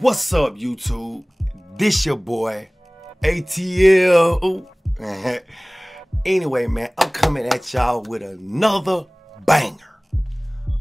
What's up, YouTube? This your boy, ATL. anyway, man, I'm coming at y'all with another banger.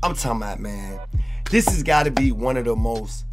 I'm talking about, man, this has got to be one of the most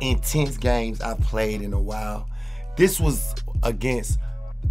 intense games I've played in a while. This was against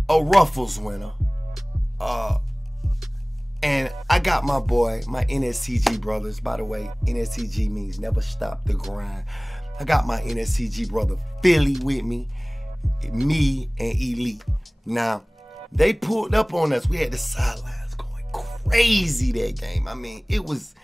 a Ruffles winner. Uh, and I got my boy, my NSCG brothers. By the way, NSCG means never stop the grind. I got my NSCG brother Philly with me, me and Elite. Now, they pulled up on us. We had the sidelines going crazy that game. I mean, it was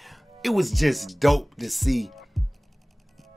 it was just dope to see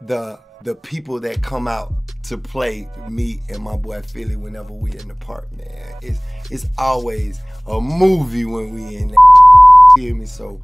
the the people that come out to play me and my boy Philly whenever we in the park, man. It's it's always a movie when we in there. Hear me? So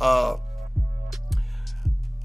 uh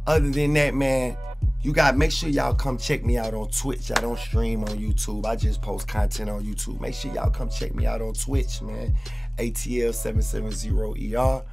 other than that, man, you got make sure y'all come check me out on Twitch. I don't stream on YouTube. I just post content on YouTube. Make sure y'all come check me out on Twitch, man. ATL770ER.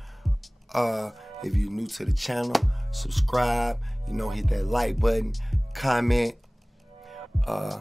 Uh, if you're new to the channel, subscribe. You know, hit that like button, comment. Uh,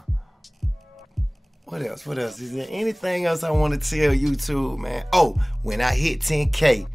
what else? What else? Is there anything else I want to tell YouTube, man? Oh, when I hit 10K,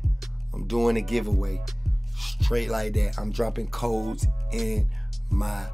I'm doing a giveaway. Straight like that. I'm dropping codes in my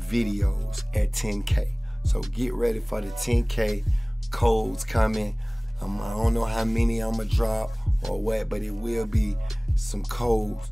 videos at 10K. So get ready for the 10K codes coming. Um, I don't know how many I'm gonna drop or what, but it will be some codes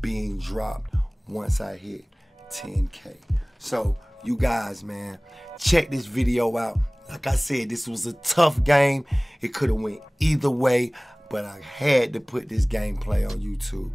being dropped once I hit 10K. So you guys, man, check this video out. Like I said, this was a tough game. It could have went either way, but I had to put this gameplay on YouTube.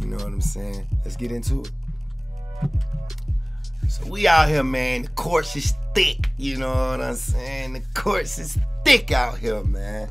You know what I'm saying? Let's get into it. So we out here, man. The course is thick. You know what I'm saying? The course is thick out here, man.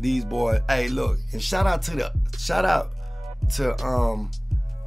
These boys, hey, look, and shout out to the shout out to um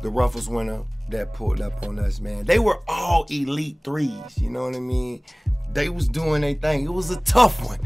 the Ruffles winner that pulled up on us, man. They were all elite threes, you know what I mean? They was doing their thing. It was a tough one.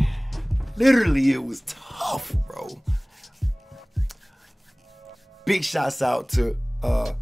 Literally, it was tough, bro. Big shouts out to uh,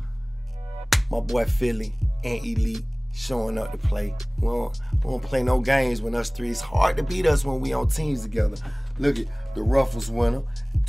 my boy Philly and Elite showing up to play. We don't, we don't play no games when us three. It's hard to beat us when we on teams together. Look at the Ruffles winner,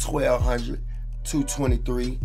1200, 223.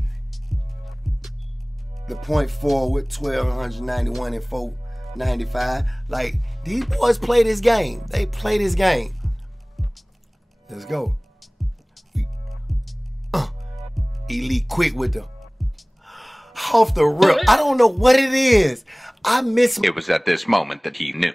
The point forward, 1291 and 495. Like, these boys play this game. They play this game. Let's go. elite quick with them. Off the rip. I don't know what it is. I miss It was at this moment that he knew.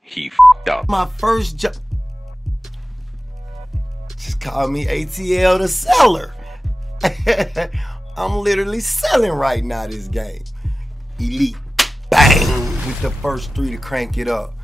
He f***ed up. My first job. Just call me ATL the seller. I'm literally selling right now this game. Elite. Bang! With the first three to crank it up.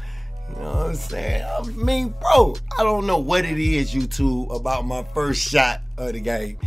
You know what I'm saying? I mean, bro, I don't know what it is, YouTube, about my first shot of the game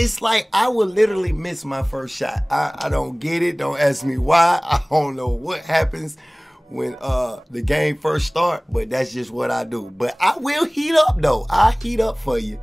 it's like I would literally miss my first shot. I, I don't get it. Don't ask me why. I don't know what happens when uh the game first start, but that's just what I do. But I will heat up though. I heat up for you.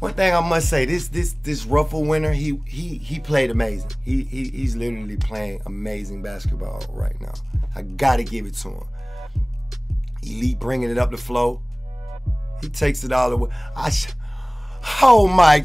One thing I must say, this this this Ruffle winner, he he he played amazing. He, he he's literally playing amazing basketball right now. I gotta give it to him. Elite bringing it up the flow. He takes it all the way. I Oh my.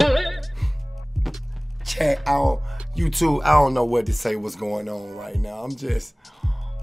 Chat, I don't, YouTube, I don't know what to say what's going on right now. I'm just,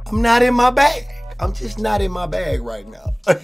I'm not in my bag. I'm just not in my bag right now.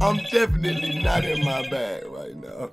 I'm definitely not in my bag right now.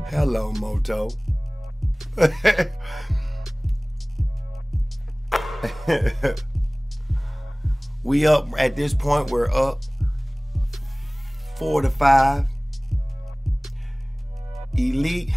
Hello, Moto. we up at this point, we're up four to five. Elite,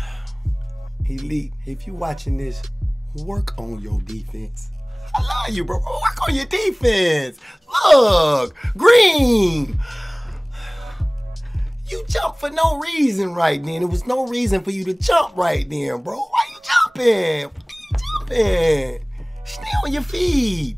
elite. If you're watching this, work on your defense. I love you, bro. Work on your defense. Look, green. You jump for no reason right then. There was no reason for you to jump right then, bro. Why you jumping? Why you jumping? Stay on your feet.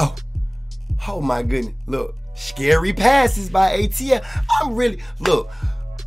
Oh, oh my goodness. Look, scary passes by ATL. I'm really look.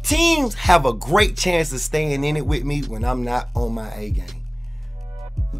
Teams have a great chance of staying in it with me when I'm not on my A game.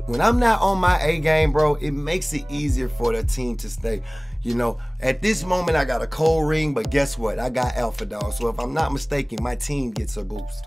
When I'm not on my A game, bro, it makes it easier for the team to stay. You know, at this moment, I got a cold ring, but guess what? I got Alpha Dog. So if I'm not mistaken, my team gets a boost.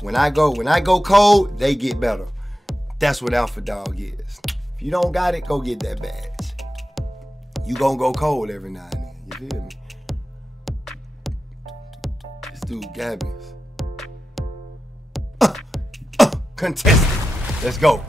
When I go, when I go cold, they get better. That's what Alpha Dog is. If you don't got it, go get that badge. You gonna go cold every now and then. You feel me? This dude Gabbies. Uh, uh. Let's go.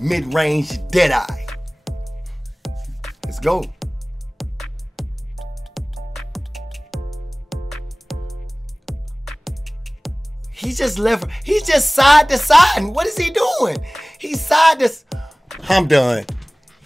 Mid-range Deadeye. Let's go. He just left. He's just side to side. What is he doing? He's side to. I'm done.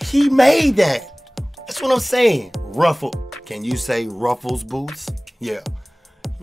He made that. That's what I'm saying. Ruffle. Can you say Ruffles boots? Yeah.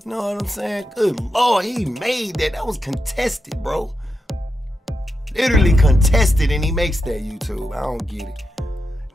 You know what I'm saying? Good lord, he made that. That was contested, bro. Literally contested, and he makes that YouTube. I don't get it.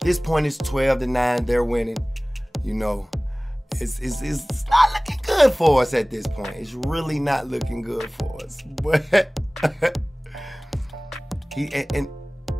This point is 12 to 9. They're winning. You know, it's, it's, it's not looking good for us at this point. It's really not looking good for us. But he and, and,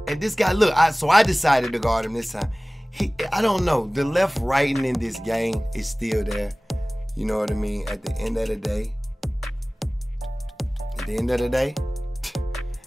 and this guy, look, I, so I decided to guard him this time. He, I don't know. The left writing in this game is still there. You know what I mean? At the end of the day, at the end of the day,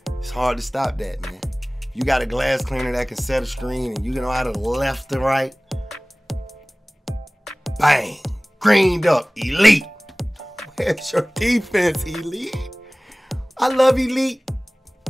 it's hard to stop that, man. You got a glass cleaner that can set a screen and you know how to left to right. Bang. Greened up. Elite. Where's your defense, Elite? I love Elite,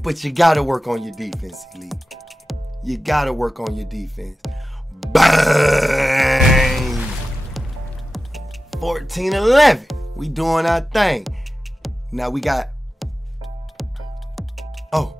but you got to work on your defense, Elite. You got to work on your defense. Bang. 14 11. We doing our thing. Now we got. Oh.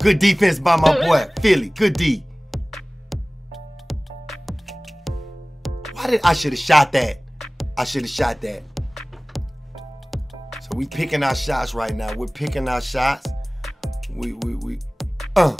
Good defense by my boy, Philly. Good D. Why did I should have shot that? I should have shot that. So we picking our shots right now. We're picking our shots. We we we uh.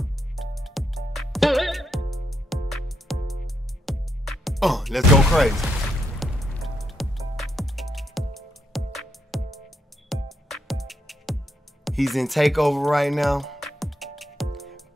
Uh, let's go crazy. He's in takeover right now.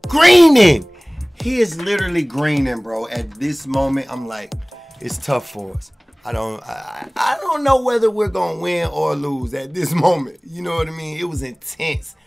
Greening! He is literally greening, bro. At this moment, I'm like, it's tough for us. I don't I, I don't know whether we're gonna win or lose at this moment. You know what I mean? It was intense.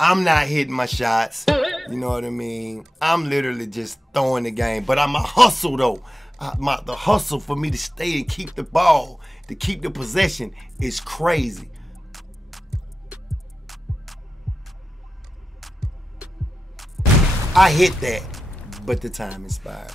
I'm not hitting my shots. You know what I mean? I'm literally just throwing the game. But I'm a hustle though. I, my, the hustle for me to stay and keep the ball, to keep the possession is crazy. I hit that, but the time expired.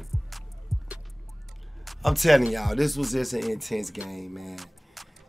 I'm telling y'all, this was just an intense game, man.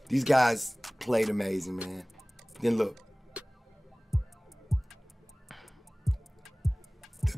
These guys played amazing, man. Then look.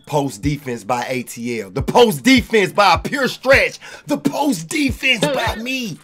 Post defense by ATL. The post defense by a pure stretch. The post defense by me.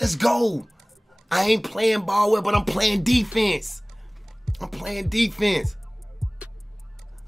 Let's go. I ain't playing ball well, but I'm playing defense. I'm playing defense.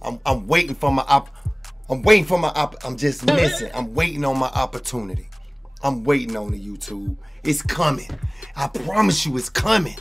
I'm, I'm waiting for my op. I'm waiting for my op. I'm just missing. I'm waiting on my opportunity. I'm waiting on the YouTube. It's coming. I promise you it's coming.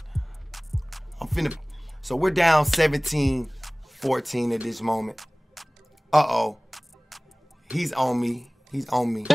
I'm finna. So we're down 17 14 at this moment. Uh oh. He's on me. He's on me.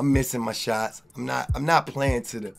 I'm missing my shots. I'm not I'm not playing to the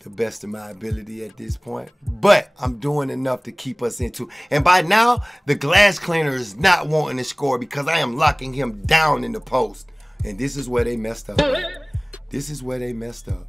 the best of my ability at this point. But I'm doing enough to keep us into. And by now, the glass cleaner is not wanting to score because I am locking him down in the post. And this is where they messed up. This is where they messed up.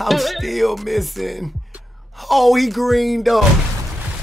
I'm still missing. Oh, he greened up.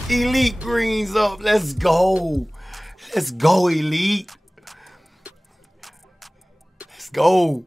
Elite greens up. Let's go. Let's go, Elite. Let's go.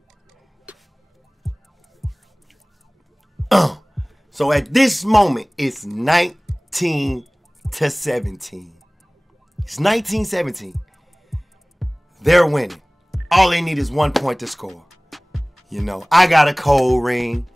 Uh. So at this moment, it's 19 to 17. It's 19 17. They're winning. All they need is one point to score. You know, I got a cold ring.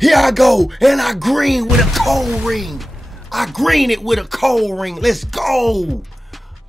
Here I go, and I green with a cold ring. I green it with a cold ring. Let's go.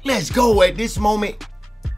Let's go at this moment.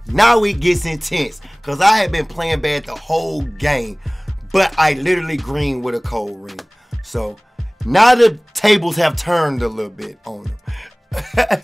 Now it gets intense because I have been playing bad the whole game, but I literally green with a cold ring. So now the tables have turned a little bit on him.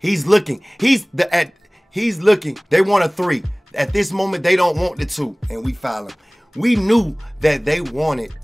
he's looking. He's the at. He's looking. They want a three. At this moment, they don't want the two, and we foul him. We knew that they wanted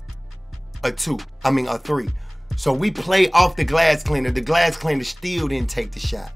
a two. I mean a three. So we play off the glass cleaner. The glass cleaner still didn't take the shot.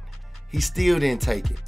He still didn't take it.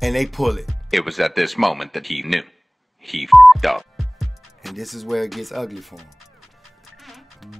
And they pull it. It was at this moment that he knew. He fed up. And this is where it gets ugly for him.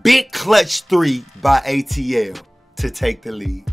Big clutch three by ATL to take the lead.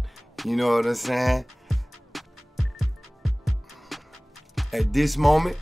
You know what I'm saying? At this moment,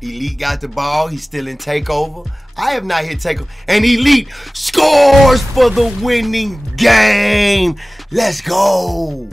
Elite got the ball. He's still in takeover. I have not hit takeover. And Elite scores for the winning game. Let's go.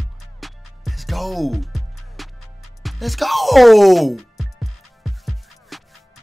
Let's go. Let's go.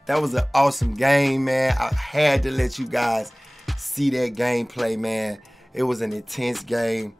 That was an awesome game, man. I had to let you guys see that gameplay, man. It was an intense game.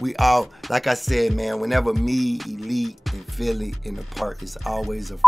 We all, like I said, man, whenever me, Elite, and Philly in the park, it's always a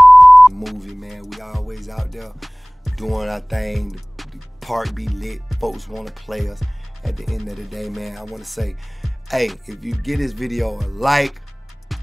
movie, man. We always out there doing our thing. The park be lit. Folks want to play us. At the end of the day, man, I want to say, hey, if you get this video a like,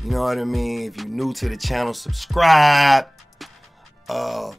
you know what I mean? If you're new to the channel, subscribe. Uh,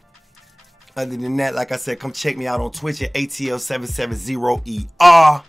other than that, like I said, come check me out on Twitch at ATL770ER.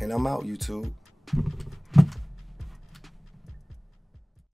And I'm out, YouTube.